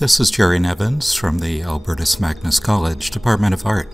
This is Jerry Nevins from the Albertus Magnus College Department of Art.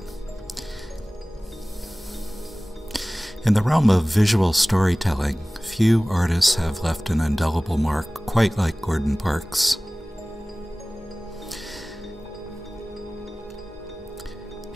In the realm of visual storytelling, few artists have left an indelible mark quite like Gordon Parks.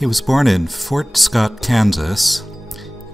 He was born in Fort Scott, Kansas,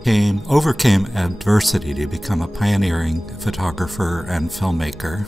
came, overcame adversity to become a pioneering photographer and filmmaker.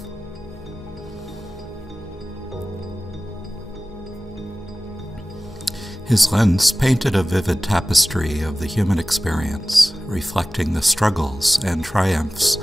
His lens painted a vivid tapestry of the human experience, reflecting the struggles and triumphs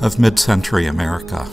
of mid century America.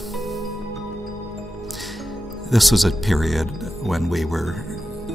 This was a period when we were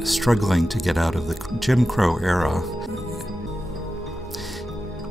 struggling to get out of the Jim Crow era.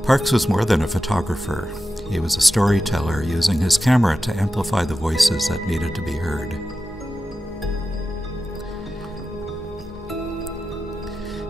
Parks was more than a photographer. He was a storyteller using his camera to amplify the voices that needed to be heard.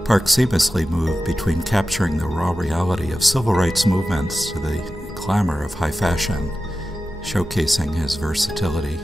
Parks seamlessly moved between capturing the raw reality of civil rights movements to the glamour of high fashion, showcasing his versatility.